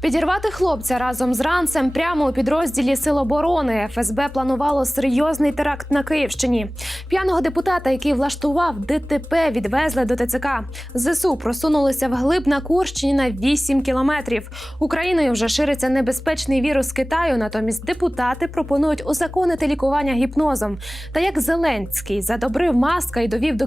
Підірвати хлопця разом з ранцем прямо у підрозділі Сил оборони ФСБ планувало серйозний теракт на Київщині. П'яного депутата, який влаштував ДТП, відвезли до ТЦК. ЗСУ просунулися вглиб на Курщині на 8 кілометрів. Україною вже шириться небезпечний вірус Китаю. Натомість депутати пропонують узаконити лікування гіпнозом. Та як Зеленський задобрив маска і довів до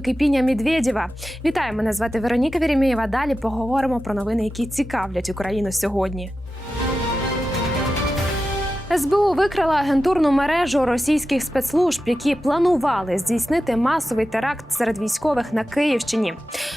кипіння Медведєва. Вітаю, мене звати Вероніка Вєрімєєва. Далі поговоримо про новини, які цікавлять Україну сьогодні. СБУ викрила агентурну мережу російських спецслужб, які планували здійснити масовий теракт серед військових на Київщині.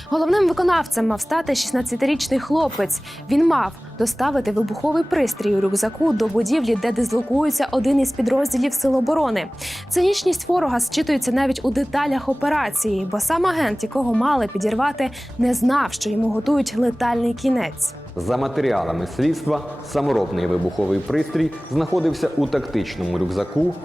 Головним виконавцем мав стати 16-річний хлопець. Він мав доставити вибуховий пристрій у рюкзаку до будівлі, де дислокується один із підрозділів Сил оборони. Цинічність ворога зчитується навіть у деталях операції, бо сам агент, якого мали підірвати, не знав, що йому готують летальний кінець. За матеріалами слідства, саморобний вибуховий пристрій знаходився у тактичному рюкзаку,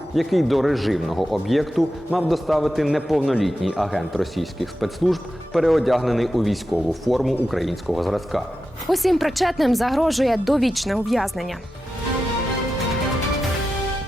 який до режимного об'єкту мав доставити неповнолітній агент російських спецслужб, переодягнений у військову форму українського зразка. Усім причетним загрожує довічне ув'язнення.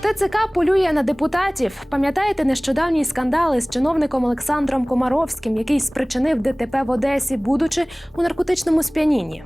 ТЦК полює на депутатів. Пам'ятаєте нещодавні скандали з чиновником Олександром Комаровським, який спричинив ДТП в Одесі, будучи у наркотичному сп'янінні?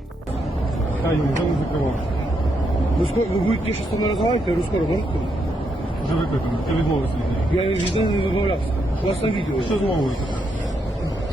Таню, вже не закривав. Ну, ви з нами розмовляти, я скоро можете? Вже викликано. Ти відмовився від неї. Я від неї не відмовлявся. У вас на відео. Що з мовою?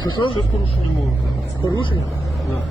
Що, що? Що з порушенням мови? З порушенням? Да.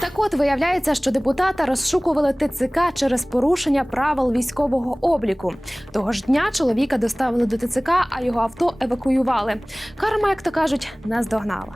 Так от виявляється, що депутата розшукували ТЦК через порушення правил військового обліку. Того ж дня чоловіка доставили до ТЦК, а його авто евакуювали. Карма, як то кажуть, наздогнала.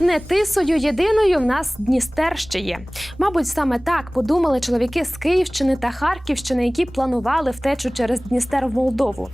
Не тисою єдиною в нас Дністер ще є. Мабуть, саме так подумали чоловіки з Київщини та Харківщини, які планували втечу через Дністер в Молдову.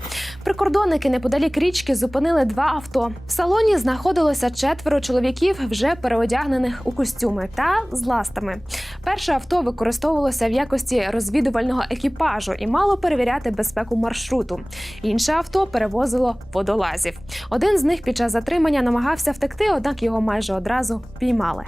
Прикордонники неподалік річки зупинили два авто. В салоні знаходилося четверо чоловіків, вже переодягнених у костюми та з ластами. Перше авто використовувалося в якості розвідувального екіпажу і мало перевіряти безпеку маршруту. Інше авто перевозило водолазів. Один з них під час затримання намагався втекти, однак його майже одразу піймали.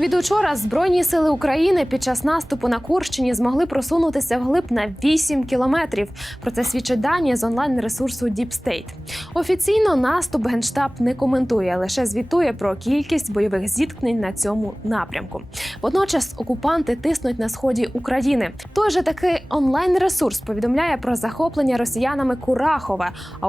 Від учора Збройні сили України під час наступу на Курщині змогли просунутися вглиб на 8 кілометрів. Про це свідчать дані з онлайн-ресурсу Deep State. Офіційно наступ генштаб не коментує, лише звітує про кількість бойових зіткнень на цьому напрямку. Водночас окупанти тиснуть на сході України. Той же таки онлайн-ресурс повідомляє про захоплення росіянами Курахова, а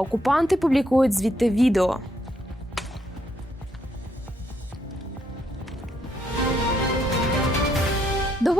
окупанти публікують звідти відео.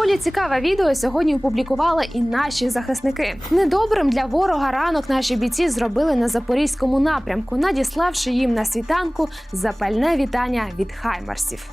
Доволі цікаве відео сьогодні опублікували і наші захисники. Недобрим для ворога ранок наші бійці зробили на запорізькому напрямку, надіславши їм на світанку запальне вітання від хаймарсів.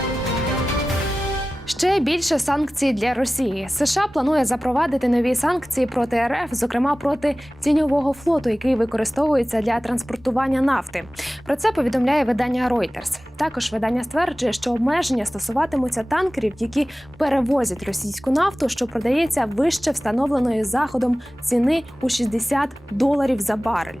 Ще більше санкцій для Росії. США планує запровадити нові санкції проти РФ, зокрема проти тіньового флоту, який використовується для транспортування нафти. Про це повідомляє видання Reuters. Також видання стверджує, що обмеження стосуватимуться танкерів, які перевозять російську нафту, що продається вище встановленої заходом ціни у 60 доларів за барель.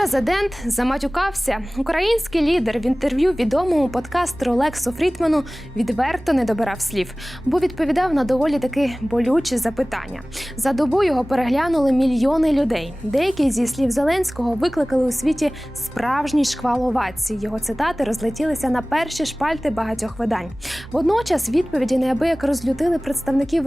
Президент заматюкався. Український лідер в інтерв'ю відомому подкастеру Лексу Фрітману відверто не добирав слів, бо відповідав на доволі таки болючі запитання. За добу його переглянули мільйони людей. Деякі зі слів Зеленського викликали у світі справжній шквал овацій. Його цитати розлетілися на перші шпальти багатьох видань. Водночас відповіді неабияк розлютили представників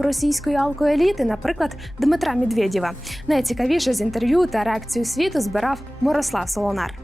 російської алкоеліти, наприклад, Дмитра Медведєва. Найцікавіше з інтерв'ю та реакцію світу збирав Мирослав Солонар.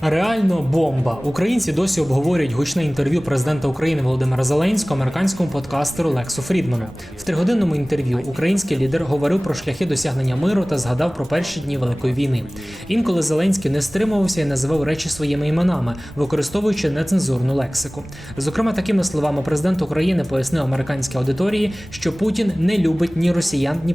Реально бомба. Українці досі обговорюють гучне інтерв'ю президента України Володимира Зеленського американському подкастеру Лексу Фрідману. В тригодинному інтерв'ю український лідер говорив про шляхи досягнення миру та згадав про перші дні Великої війни. Інколи Зеленський не стримувався і називав речі своїми іменами, використовуючи нецензурну лексику. Зокрема, такими словами президент України пояснив американській аудиторії, що Путін не любить ні росіян, ні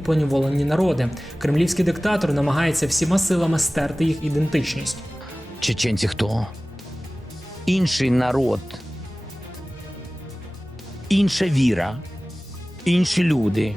поневолені народи. Кремлівський диктатор намагається всіма силами стерти їх ідентичність. Чеченці хто? Інший народ. інша віра, інші люди,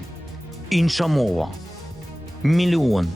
інша мова. Мільйон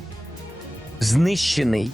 знищений.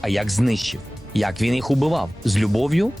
А як знищив? Як він їх убивав? З любов'ю?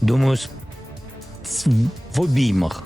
Думаю, в обіймах.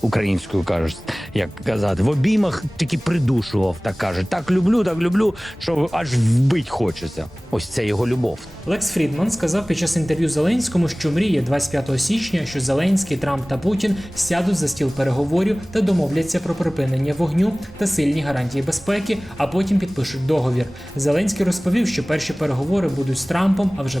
Українською кажуть, як казати, в обіймах тільки придушував, так кажуть. Так люблю, так люблю, що аж вбить хочеться. Ось це його любов. Лекс Фрідман сказав під час інтерв'ю Зеленському, що мріє 25 січня, що Зеленський, Трамп та Путін сядуть за стіл переговорів та домовляться про припинення вогню та сильні гарантії безпеки, а потім підпишуть договір. Зеленський розповів, що перші переговори будуть з Трампом, а вже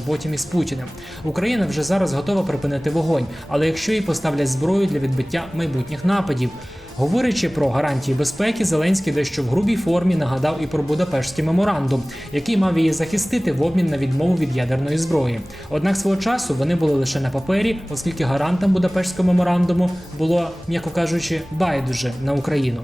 потім із Путіним. Україна вже зараз готова припинити вогонь, але якщо їй поставлять зброю для відбиття майбутніх нападів. Говорячи про гарантії безпеки, Зеленський дещо в грубій формі нагадав і про Будапештський меморандум, який мав її захистити в обмін на відмову від ядерної зброї. Однак свого часу вони були лише на папері, оскільки гарантом Будапештського меморандуму було, м'яко кажучи, байдуже на Україну.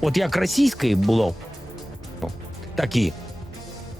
От як російської було, так і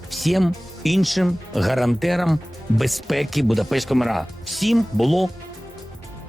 всім іншим гарантерам безпеки Будапештського мира. Всім було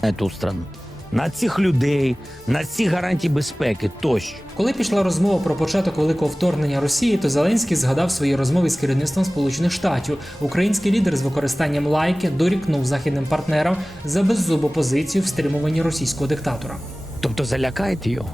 на ту страну. На цих людей, на ці гарантії безпеки тощо. Коли пішла розмова про початок великого вторгнення Росії, то Зеленський згадав свої розмови з керівництвом Сполучених Штатів. Український лідер з використанням лайки дорікнув західним партнерам за беззубу позицію в стримуванні російського диктатора. Тобто залякайте його.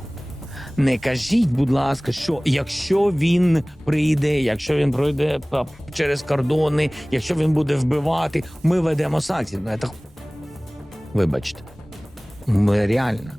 Не кажіть, будь ласка, що якщо він прийде, якщо він пройде через кордони, якщо він буде вбивати, ми ведемо санкції. Ну, це... Вибачте. Ми реально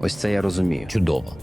Ось це я розумію. чудово.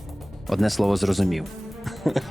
Одне слово зрозумів.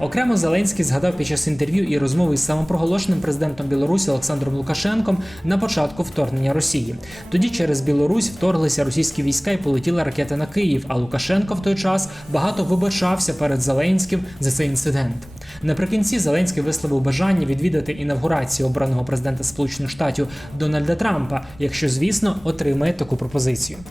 Окремо Зеленський згадав під час інтерв'ю і розмови з самопроголошеним президентом Білорусі Олександром Лукашенком на початку вторгнення Росії. Тоді через Білорусь вторглися російські війська і полетіли ракети на Київ. А Лукашенко в той час багато вибачався перед Зеленським за цей інцидент. Наприкінці Зеленський висловив бажання відвідати інавгурацію обраного президента Сполучених Штатів Дональда Трампа, якщо звісно отримає таку пропозицію.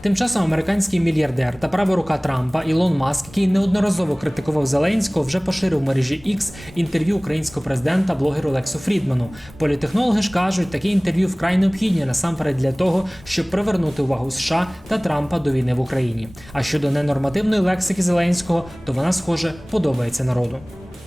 Тим часом американський мільярдер та права рука Трампа Ілон Маск, який неодноразово критикував Зеленського, вже поширив мережі X інтерв'ю українського президента блогеру Лексу Фрідману. Політехнологи ж кажуть, такі інтерв'ю вкрай необхідні насамперед для того, щоб привернути увагу США та Трампа до війни в Україні. А щодо ненормативної лексики Зеленського, то вона, схоже, подобається народу.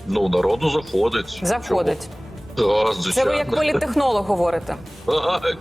Ну, народу заходить. Заходить. Чого? Так, Це ви як політтехнолог говорите. Так.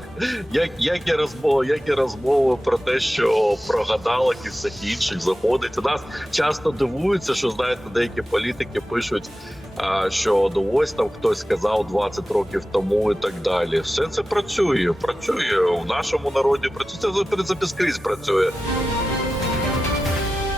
Як, як, розмови, як і розмови про те, що про гадалок і всіх інших заходить. У нас часто дивуються, що знаєте, деякі політики пишуть, а, що ну ось там хтось сказав 20 років тому і так далі. Все це працює. Працює в нашому народі. Працює це в принципі скрізь працює.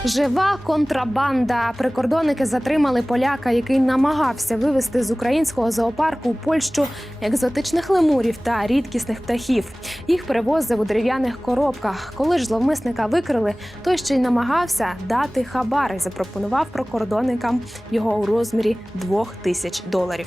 Жива контрабанда. Прикордонники затримали поляка, який намагався вивезти з українського зоопарку у Польщу екзотичних лемурів та рідкісних птахів. Їх перевозив у дерев'яних коробках. Коли ж зловмисника викрили, той ще й намагався дати хабар і запропонував прикордонникам його у розмірі двох тисяч доларів.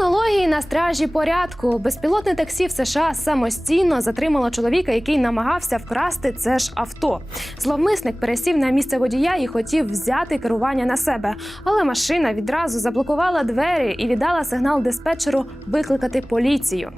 Технології на стражі порядку. Безпілотне таксі в США самостійно затримало чоловіка, який намагався вкрасти це ж авто. Зловмисник пересів на місце водія і хотів взяти керування на себе, але машина відразу заблокувала двері і віддала сигнал диспетчеру викликати поліцію.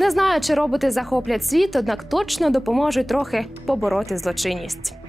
Не знаю, чи роботи захоплять світ, однак точно допоможуть трохи побороти злочинність.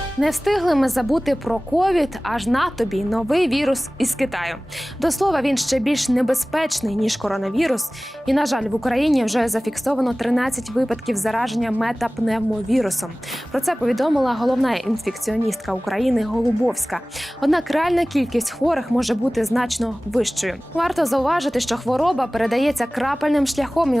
Не встигли ми забути про ковід, аж на тобі новий вірус із Китаю. До слова, він ще більш небезпечний ніж коронавірус. І на жаль, в Україні вже зафіксовано 13 випадків зараження метапневмовірусом. Про це повідомила головна інфекціоністка України Голубовська. Однак реальна кількість хворих може бути значно вищою. Варто зауважити, що хвороба передається крапельним шляхом і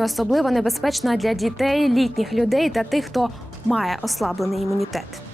особливо небезпечна для дітей, літніх людей та тих, хто має ослаблений імунітет.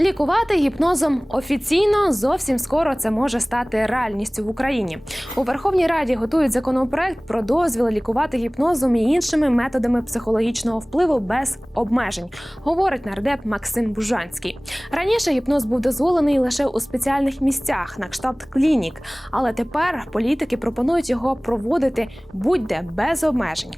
Лікувати гіпнозом офіційно зовсім скоро це може стати реальністю в Україні. У Верховній Раді готують законопроект про дозвіл лікувати гіпнозом і іншими методами психологічного впливу без обмежень, говорить нардеп Максим Бужанський. Раніше гіпноз був дозволений лише у спеціальних місцях, на кшталт клінік, але тепер політики пропонують його проводити будь-де без обмежень.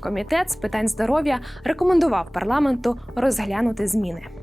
Комітет з питань здоров'я рекомендував парламенту розглянути зміни.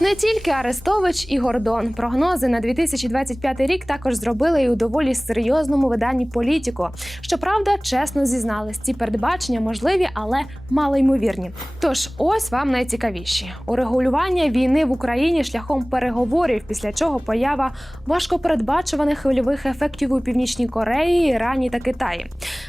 Не тільки Арестович і Гордон. Прогнози на 2025 рік також зробили і у доволі серйозному виданні Політіко. Щоправда, чесно зізнались, ці передбачення можливі, але малоймовірні. Тож ось вам найцікавіші: урегулювання війни в Україні шляхом переговорів, після чого поява важкопередбачуваних хвильових ефектів у північній Кореї, Ірані та Китаї.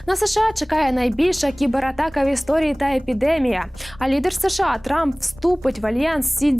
На США чекає найбільша кібератака в історії та епідемія. А лідер США Трамп вступить в альянс Сі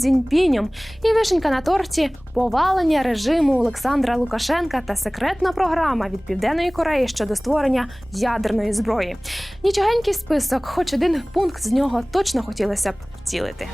Цзіньпінем. І вишенька на торті повалення режиму Олександра Лукашенка та секретна програма від Південної Кореї щодо створення ядерної зброї. Нічогенький список, хоч один пункт з нього точно хотілося б втілити.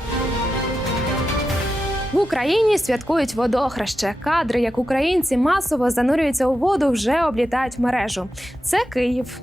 В Україні святкують водохреще. Кадри, як українці масово занурюються у воду, вже облітають мережу. Це Київ.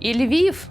І Львів.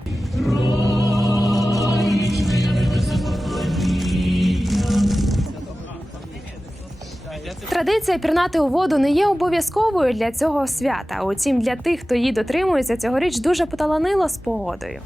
Традиція пірнати у воду не є обов'язковою для цього свята. Утім, для тих, хто її дотримується, цьогоріч дуже поталанило з погодою.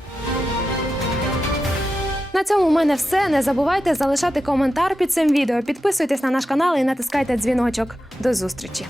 На цьому в мене все. Не забувайте залишати коментар під цим відео, підписуйтесь на наш канал і натискайте дзвіночок. До зустрічі!